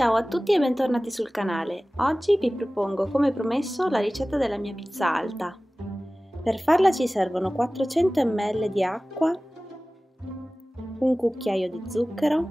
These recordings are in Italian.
Ciao a tutti e bentornati sul canale. Oggi vi propongo come promesso la ricetta della mia pizza alta. Per farla ci servono 400 ml di acqua, un cucchiaio di zucchero,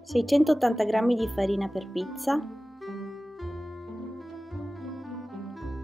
680 g di farina per pizza,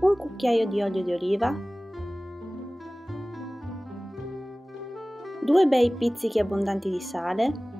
un cucchiaio di olio di oliva, due bei pizzichi abbondanti di sale,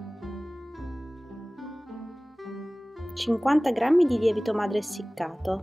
50 g di lievito madre essiccato.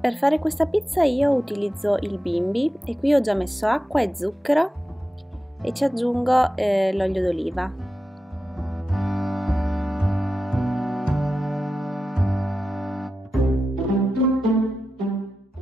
Per fare questa pizza io utilizzo il bimbi e qui ho già messo acqua e zucchero e ci aggiungo eh, l'olio d'oliva.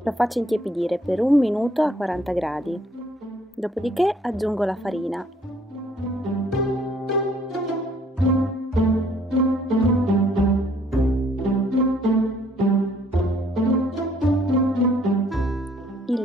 Lo faccio intiepidire per un minuto a 40 gradi. Dopodiché aggiungo la farina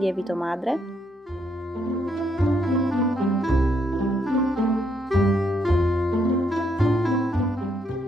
lievito madre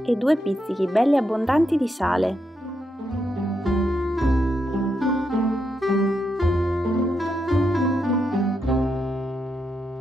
e due pizzichi belli abbondanti di sale.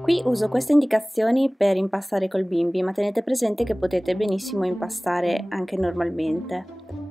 Qui uso queste indicazioni per impastare col bimbi, ma tenete presente che potete benissimo impastare anche normalmente.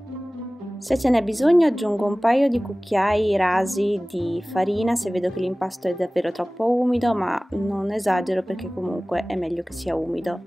Se ce n'è bisogno aggiungo un paio di cucchiai rasi di farina se vedo che l'impasto è davvero troppo umido, ma non esagero perché comunque è meglio che sia umido.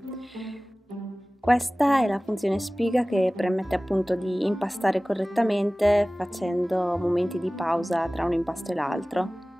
Questa è la funzione spiga che permette appunto di impastare correttamente facendo momenti di pausa tra un impasto e l'altro.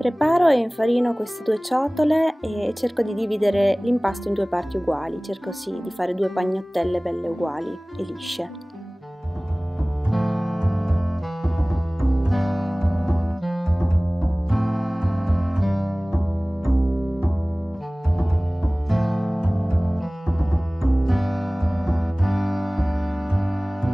Preparo e infarino queste due ciotole e cerco di dividere l'impasto in due parti uguali, cerco sì di fare due pagnottelle belle uguali e lisce.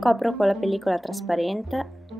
Copro con la pellicola trasparente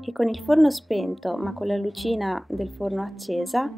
e con il forno spento ma con la lucina del forno accesa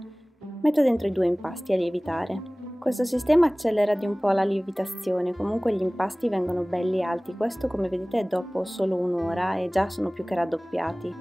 metto dentro i due impasti a lievitare. Questo sistema accelera di un po' la lievitazione, comunque gli impasti vengono belli alti, questo come vedete è dopo solo un'ora e già sono più che raddoppiati.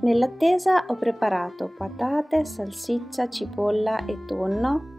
Nell'attesa ho preparato patate, salsiccia, cipolla e tonno,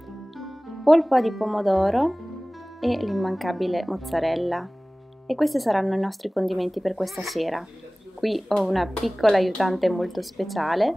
polpa di pomodoro e l'immancabile mozzarella. E questi saranno i nostri condimenti per questa sera. Qui ho una piccola aiutante molto speciale.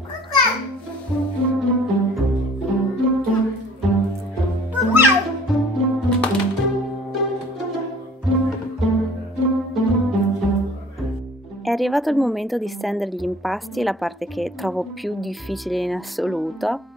È arrivato il momento di stendere gli impasti, la parte che trovo più difficile in assoluto.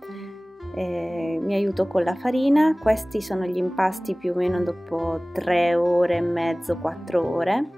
Eh, mi aiuto con la farina, questi sono gli impasti più o meno dopo 3 ore e mezzo, 4 ore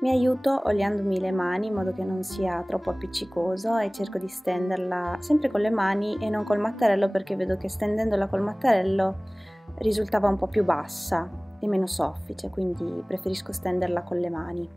mi aiuto oliandomi le mani in modo che non sia troppo appiccicoso e cerco di stenderla sempre con le mani e non col mattarello perché vedo che stendendola col mattarello risultava un po' più bassa e meno soffice, quindi preferisco stenderla con le mani.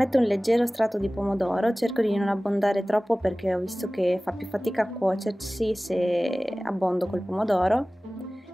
Metto un leggero strato di pomodoro, cerco di non abbondare troppo perché ho visto che fa più fatica a cuocersi se abbondo col pomodoro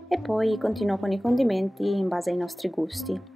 e poi continuo con i condimenti in base ai nostri gusti.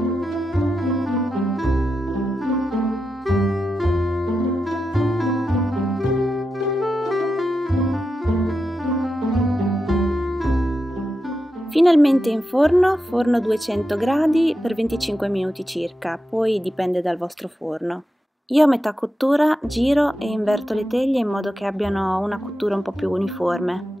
Finalmente in forno, forno 200 gradi per 25 minuti circa, poi dipende dal vostro forno. Io a metà cottura giro e inverto le teglie in modo che abbiano una cottura un po' più uniforme.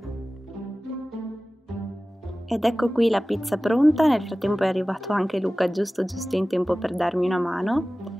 Ed ecco qui la pizza pronta, nel frattempo è arrivato anche Luca giusto giusto in tempo per darmi una mano.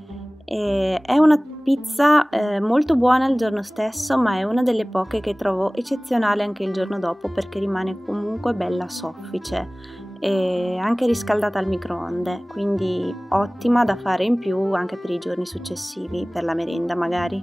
E è una Pizza eh, molto buona il giorno stesso, ma è una delle poche che trovo eccezionale anche il giorno dopo perché rimane comunque bella soffice e anche riscaldata al microonde, quindi ottima da fare in più anche per i giorni successivi, per la merenda magari.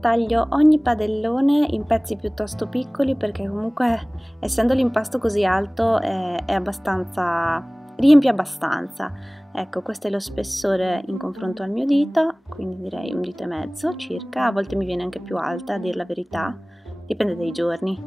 Taglio ogni padellone in pezzi piuttosto piccoli perché comunque essendo l'impasto così alto è, è abbastanza riempie abbastanza. Ecco, questo è lo spessore in confronto al mio dito, quindi direi un dito e mezzo circa, a volte mi viene anche più alta, a dir la verità, dipende dai giorni.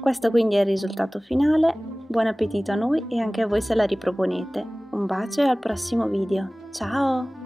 Questo quindi è il risultato finale, buon appetito a noi e anche a voi se la riproponete. Un bacio e al prossimo video. Ciao!